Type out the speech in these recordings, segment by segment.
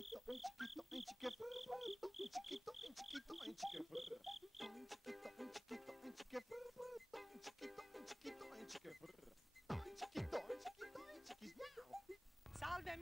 Inchikito, chiquito, inchikito, chiquito, inchikito, inchikito, inchikito, inchikito,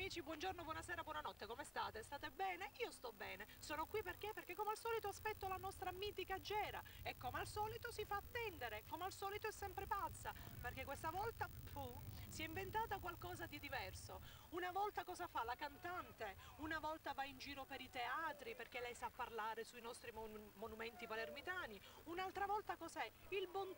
amici, buongiorno, buonasera, buonanotte, come state? State bene? Io sto bene. Sono qui perché? Perché come al solito aspetto la nostra mitica Gera e come al solito si fa attendere, come al solito è sempre pazza, perché questa volta, puh, si è inventata qualcosa di diverso. Una volta cosa fa? La cantante, una volta va in giro per i teatri perché lei sa parlare sui nostri mon- monumenti palermitani, un'altra volta cos'è? Il bon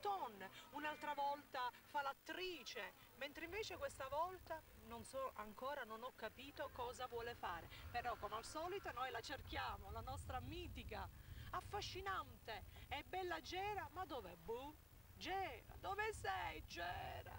ton, un'altra volta fa l'attrice, mentre invece questa volta non so ancora, non ho capito cosa vuole fare, però come al solito noi la cerchiamo, la nostra mitica, affascinante e bella Gera, ma dov'è? Buh? Gera, dove sei Gera?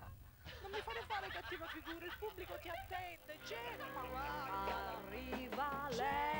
Non mi fare fare cattiva figura, il pubblico ti attende, Gera, ma guarda! Arriva lei,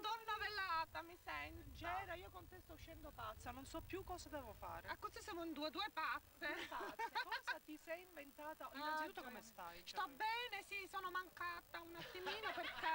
vento! Una donna velata, mi senti? Gera, io con te sto uscendo pazza, non so più cosa devo fare. A così siamo in due, due pazze. Pazza, cosa ti sei inventata? Innanzitutto come stai? Sto bene, sì, sono mancata un attimino perché...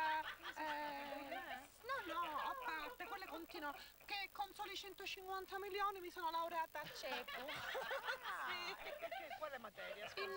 eh, no, no, a parte, quelle continuano. Che con soli 150 milioni mi sono laureata a cieco. Sì. Quale materia? In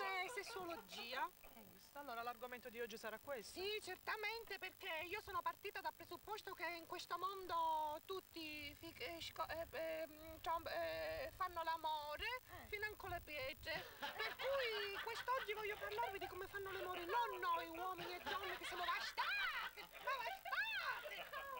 eh. Giusto, Allora l'argomento di oggi sarà questo. Sì, certamente, perché io sono partita dal presupposto che in questo mondo tutti eh, eh, ehm, eh, fanno l'amore fino a con le pietre. Per cui quest'oggi voglio parlarvi di come fanno l'amore non noi uomini e donne che siamo bastardi, ma bastardi,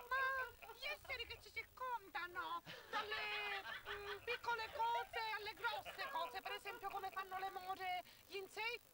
ma gli esseri che ci circondano, dalle mm, piccole cose alle grosse cose, per esempio come fanno l'amore gli insetti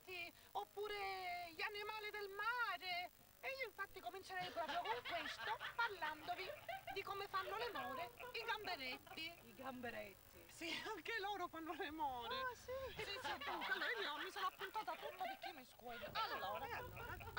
oppure gli animali del mare. E io infatti comincerei proprio con questo, parlandovi di come fanno l'amore i gamberetti. I gamberetti. Sì, anche loro fanno l'amore. Ah, sì? Sì, sì, appunto. Allora io mi sono appuntata tutto perché mi scuoio. Allora,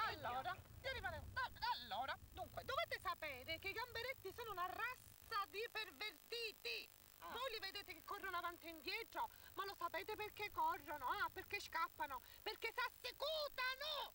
allora, devi fare- a- allora, dunque, dovete sapere che i gamberetti sono una razza di pervertiti. Voi li vedete che corrono avanti e indietro, ma lo sapete perché corrono? Ah, perché scappano? Perché si assecutano!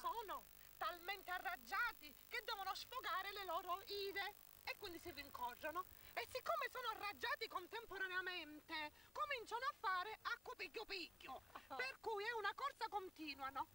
Sono talmente arraggiati che devono sfogare le loro ire e quindi si rincorrono. E siccome sono arraggiati contemporaneamente, cominciano a fare acqua picchio picchio. Per cui è una corsa continua, no?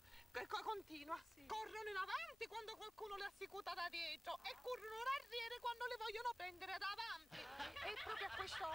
Continua. Corrono in avanti quando qualcuno li assicuta da dietro e corrono in arriere quando li vogliono prendere davanti. È proprio a questo,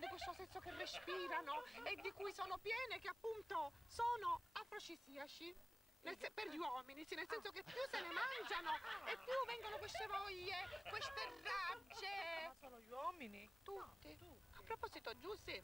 di questo senso che respirano e di cui sono piene che appunto sono afrodisiaci. Per gli uomini, sì, nel senso che più se ne mangiano e più vengono queste voglie, queste ragge. Ma sono gli uomini? Tutti. A proposito, Giussi,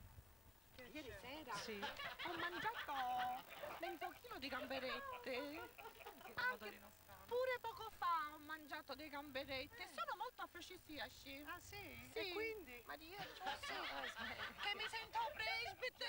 ieri sera Sì. ho mangiato mezzo chilo di gamberette. Anche dei gamberetti e sono molto afrodisiaci. Ah sì? Sì. E quindi? Maria Giussi, che mi sento presbite.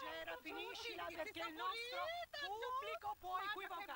Gera, finiscila perché il nostro pubblico può equivocare.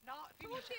No, finisci.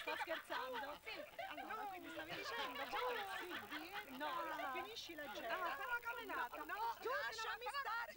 Sto scherzando? Sì. Allora, quindi stavi dicendo, Giussi? No, finisci la Gera. No, la camminata. No, lasciami stare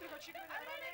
Rodrigo Tigre de Braga.